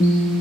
Mm.